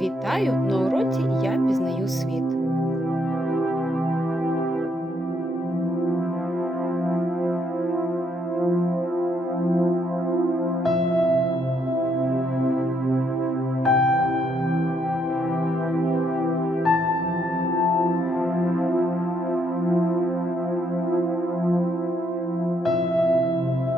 Вітаю на уроці Я пізнаю світ.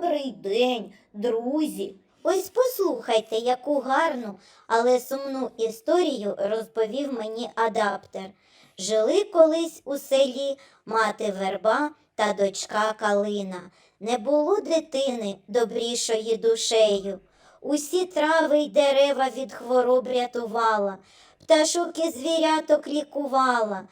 Добрий день, друзі! Ось послухайте, яку гарну, але сумну історію розповів мені адаптер. Жили колись у селі мати верба та дочка Калина. Не було дитини добрішої душею. Усі трави й дерева від хвороб рятувала, пташок і звіряток лікувала.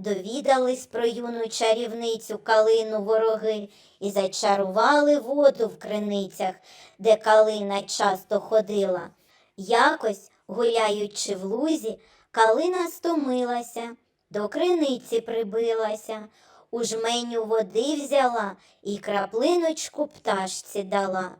Довідались про юну чарівницю калину вороги і зачарували воду в криницях, де калина часто ходила. Якось, гуляючи в лузі, калина стомилася, до криниці прибилася, у жменю води взяла і краплиночку пташці дала.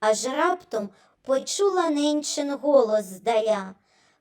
Аж раптом почула ненчин голос здаля.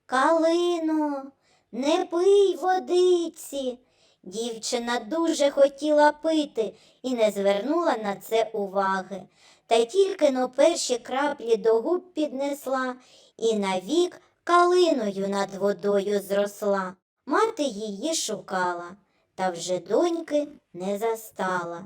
Калино, не пий водиці. Дівчина дуже хотіла пити і не звернула на це уваги. Та тільки но перші краплі до губ піднесла і навік калиною над водою зросла. Мати її шукала, та вже доньки не застала.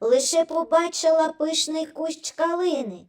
Лише побачила пишний кущ калини.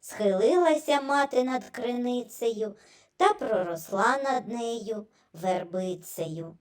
Схилилася мати над криницею та проросла над нею вербицею.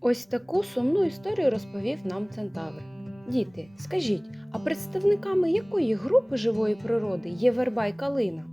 Ось таку сумну історію розповів нам центавр. Діти, скажіть, а представниками якої групи живої природи є верба й калина?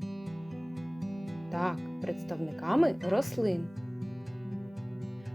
Так, представниками рослин.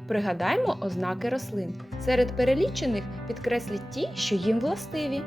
Пригадаймо ознаки рослин. Серед перелічених підкресліть ті, що їм властиві.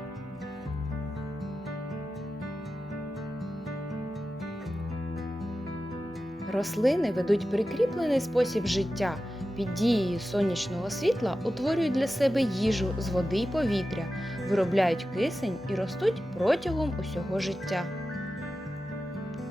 Рослини ведуть прикріплений спосіб життя. Під дією сонячного світла утворюють для себе їжу з води й повітря, виробляють кисень і ростуть протягом усього життя.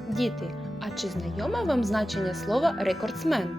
Діти, а чи знайоме вам значення слова рекордсмен?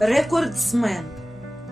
Рекордсмен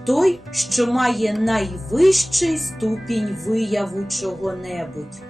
той, що має найвищий ступінь вияву чого-небудь.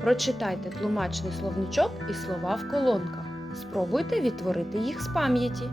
Прочитайте тлумачний словничок і слова в колонках. Спробуйте відтворити їх з пам'яті.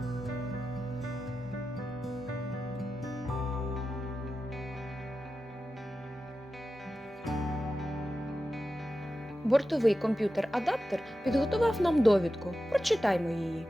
Бортовий комп'ютер-адаптер підготував нам довідку. Прочитаймо її.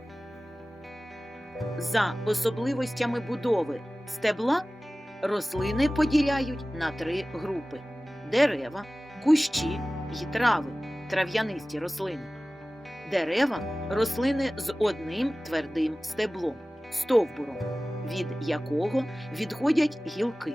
За особливостями будови стебла рослини поділяють на три групи: дерева, кущі й трави, трав'янисті рослини. Дерева рослини з одним твердим стеблом, стовбуром, від якого відходять гілки.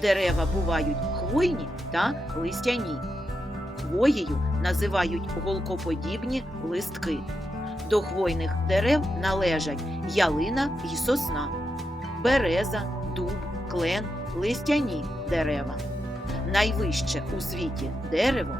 Дерева бувають хвойні та листяні. Хвоєю називають голкоподібні листки. До хвойних дерев належать ялина й сосна, береза, дуб, клен, листяні дерева. Найвище у світі дерево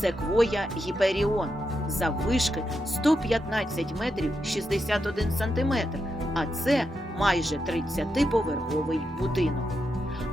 секвоя гіперіон заввишки 115 метрів 61 сантиметр, а це майже 30-поверховий будинок.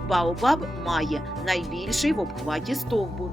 Баобаб має найбільший в обхваті стовбур.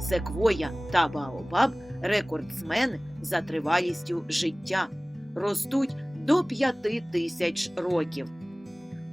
Секвоя та Баобаб рекордсмени за тривалістю життя. Ростуть до 5 тисяч років.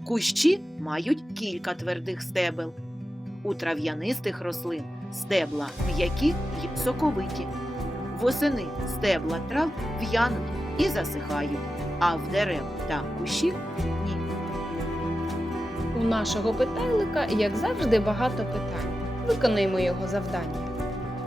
Кущі мають кілька твердих стебел. У трав'янистих рослин стебла м'які й соковиті. Восени стебла трав в'януть і засихають, а в дерев та кущів ні. У нашого питайлика, як завжди, багато питань. Виконуємо його завдання.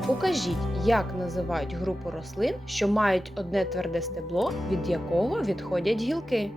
Укажіть, як називають групу рослин, що мають одне тверде стебло, від якого відходять гілки.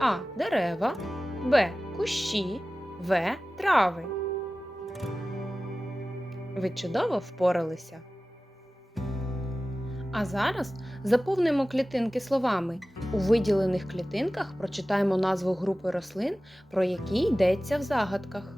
А. Дерева, Б. Кущі, В. Трави. Ви чудово впоралися. А зараз заповнимо клітинки словами. У виділених клітинках прочитаємо назву групи рослин, про які йдеться в загадках.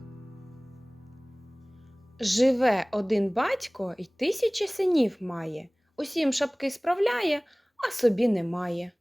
Живе один батько й тисячі синів має. Усім шапки справляє, а собі немає.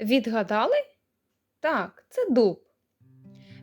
Відгадали? Так, це дуб.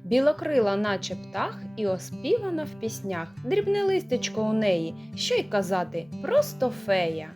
Білокрила, наче птах, і оспівана в піснях. Дрібне листечко у неї, що й казати, просто фея.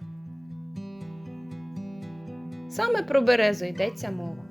Саме про березу йдеться мова.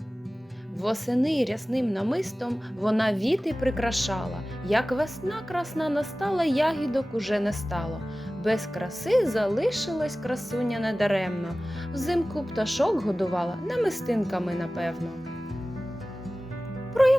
Восени рясним намистом вона віти прикрашала, як весна красна настала, ягідок уже не стало. Без краси залишилась красуня недаремно. Взимку пташок годувала намистинками, напевно.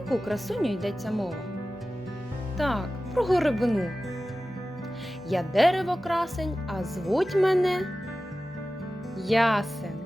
Яку красуню йдеться мова? Так, про горобину. Я дерево красень, а звуть мене Ясен.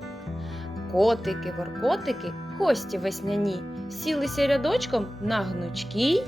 Котики, воркотики, гості весняні, сілися рядочком на гнучкій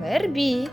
вербі.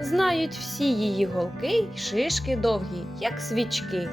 Знають всі її голки й шишки довгі, як свічки.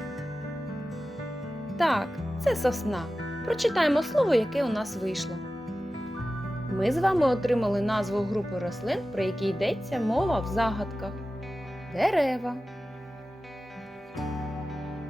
Так, це сосна. Прочитаємо слово, яке у нас вийшло. Ми з вами отримали назву групи рослин, про які йдеться мова в загадках. Дерева.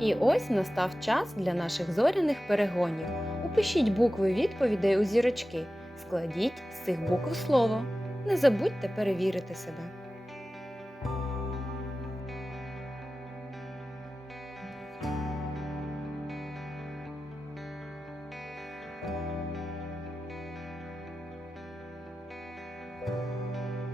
І ось настав час для наших зоряних перегонів. Упишіть букви відповідей у зірочки. Складіть з цих букв слово. Не забудьте перевірити себе.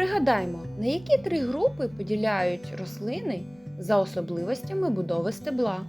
Пригадаймо, на які три групи поділяють рослини за особливостями будови стебла.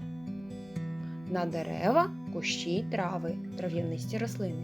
На дерева, кущі трави, трав'янисті рослини.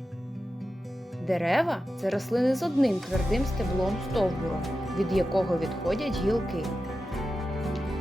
Дерева це рослини з одним твердим стеблом стовбуром, від якого відходять гілки.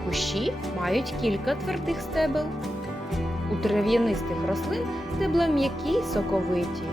Кущі мають кілька твердих стебел. У трав'янистих рослин стебла м'які соковиті.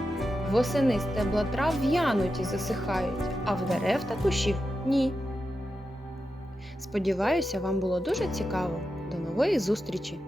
Восени стебла трав в'януть і засихають, а в дерев та кущів ні. Сподіваюся, вам було дуже цікаво. До нової зустрічі!